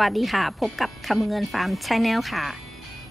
วัสดีค่ะ พบกับคำภูเงินฟาร์ม channel ค่ะ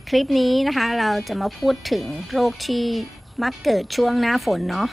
คลิปนี้นะคะเราจะมาพูดถึงโรคที่มักเกิดช่วงหน้าฝนเนาะ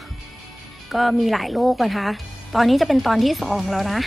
ก็มีหลายโรคนะคะ ตอนนี้จะเป็นตอนที่สองแล้วนะ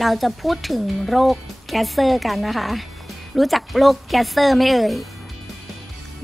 เราจะพูดถึงโรค Glasser กันนะคะ รู้จักโรค Glasser ไหมเอ่ย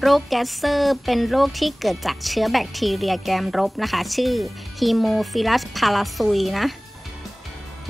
โรค Glasser เป็นโรคที่เกิดจากเชื้อแบคทีเรียแกรมลบนะคะ ชื่อ Haemophilus parasuis นะ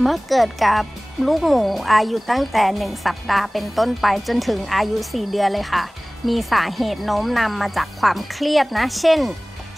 เมื่อเกิดกับ ลูกหมูอายุตั้งแต่ 1 สัปดาห์เป็นต้นไปจนถึงอายุ 4 เดือนเลยค่ะ มีสาเหตุโน้มนำมาจากความเครียดนะ เช่น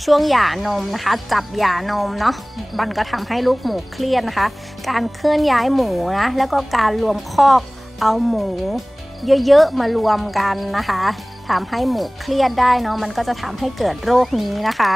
ช่วงหย่านมนะคะ จับหย่านมเนาะมันก็ทำให้ลูกหมูเครียดนะคะ การเคลื่อนย้ายหมูนะ แล้วก็การรวมคอกเอาหมูเยอะๆมารวมกันนะคะทำให้หมูเครียดได้เนาะมันก็จะทำให้เกิดโรคนี้นะคะ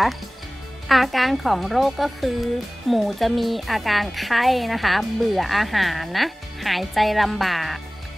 อาการของโรคก็คือ หมูจะมีอาการไข้นะคะ เบื่ออาหารนะ หายใจลำบาก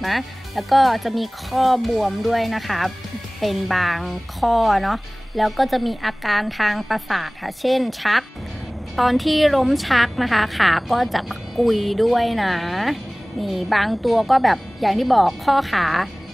นะ แล้วก็จะมีข้อบวมด้วยนะคะ เป็นบางข้อเนาะ แล้วก็จะมีอาการทางประสาทค่ะ เช่นชัก ตอนที่ล้มชักนะคะ ขาก็จะกุยด้วยนะ นี่บางตัวก็แบบอย่างที่บอกข้อขา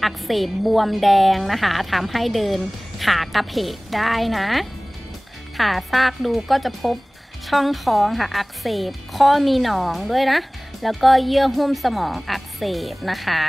อักเสบบวมแดงนะคะทำให้เดินขากระเพกได้นะ ผ่าซากดูก็จะพบช่องท้องค่ะอักเสบ ข้อมีหนองด้วยนะ แล้วก็เยื่อหุ้มสมองอักเสบนะคะ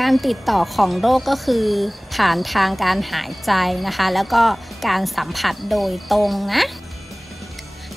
การติดต่อของโรคก็คือผ่านทางการหายใจนะคะ แล้วก็การสัมผัสโดยตรงนะ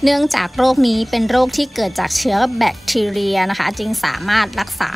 เนื่องจากโรคนี้เป็นโรคที่เกิดจากเชื้อแบคทีเรียนะคะ จึงสามารถรักษา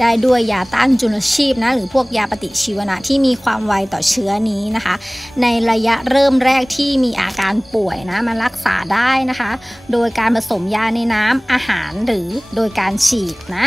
ได้ด้วยยาต้านจุลชีพนะหรือพวกยาปฏิชีวนะที่มีความไวต่อเชื้อนี้นะคะ ในระยะเริ่มแรกที่มีอาการป่วยนะมันรักษาได้นะคะ โดยการผสมยาในน้ำอาหารหรือโดยการฉีดนะ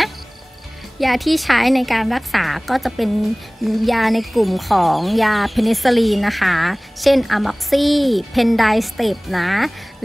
ยาที่ใช้ในการรักษาก็จะเป็นยาในกลุ่มของยาเพนิซิลีนนะคะ เช่น amoxy Pendistrep นะ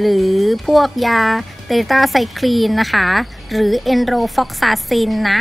หรือพวกยาเตตาไซคลีนนะคะ หรือ enrofloxacin นะ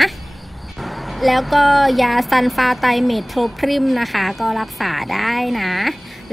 แล้วก็ยา sulfa trimethoprim นะคะ ก็รักษาได้นะ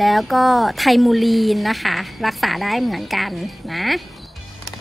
แล้วก็ tiamulin นะคะ รักษาได้เหมือนกันนะ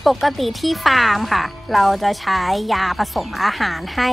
ปกติที่ฟาร์มค่ะ เราจะใช้ยาผสมอาหารให้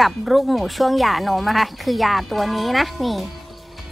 กับลูกหมูช่วงหย่านมนะคะ คือยาตัวนี้นะนี่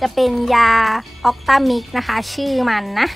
จะเป็นยาออกตามิกนะคะ ชื่อมันนะ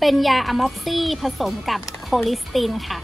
เป็นยาอะม็อกซี่ผสมกับโคลิสตินค่ะ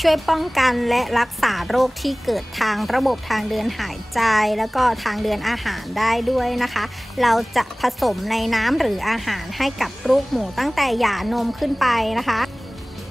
ช่วยป้องกันและรักษาโรคที่เกิดทางระบบทางเดินหายใจ แล้วก็ทางเดินอาหารได้ด้วยนะคะ เราจะผสมในน้ำหรืออาหารให้กับลูกหมูตั้งแต่หย่านมขึ้นไปนะคะ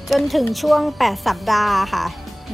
จนถึงช่วง 8 สัปดาห์ค่ะ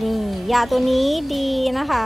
นี่ยาตัวนี้ดีนะคะ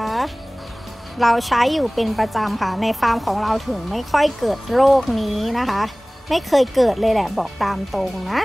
เราใช้อยู่เป็นประจำค่ะ ในฟาร์มของเราถึงไม่ค่อยเกิดโรคนี้นะคะ ไม่เคยเกิดเลยแหละบอกตามตรงนะ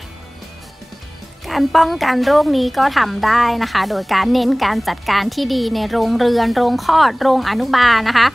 การป้องกันโรคนี้ก็ทำได้นะคะ โดยการเน้นการจัดการที่ดีในโรงเรือน โรงคลอด โรงอนุบาลนะคะ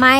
ไม่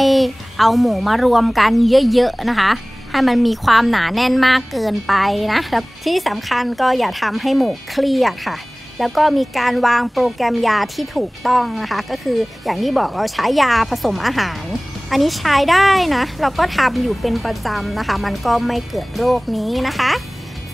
เอาหมูมารวมกันเยอะๆนะคะให้มันมีความหนาแน่นมากเกินไปนะแล้วที่สำคัญก็อย่าทำให้หมูเครียดค่ะ แล้วก็มีการวางโปรแกรมยาที่ถูกต้องนะคะ ก็คืออย่างที่บอกเราใช้ยาผสมอาหาร อันนี้ใช้ได้นะ เราก็ทำอยู่เป็นประจำนะคะ มันก็ไม่เกิดโรคนี้นะคะ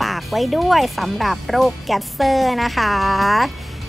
ฝากไว้ด้วยสำหรับโรค Glasser นะคะ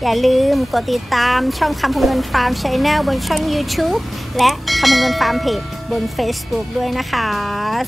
อย่าลืมกดติดตามช่องคำภูเงินฟาร์ม channel บนช่อง YouTube และคำภูเงินฟาร์มเพจบน Facebook ด้วยนะคะ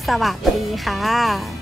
สวัสดีค่ะ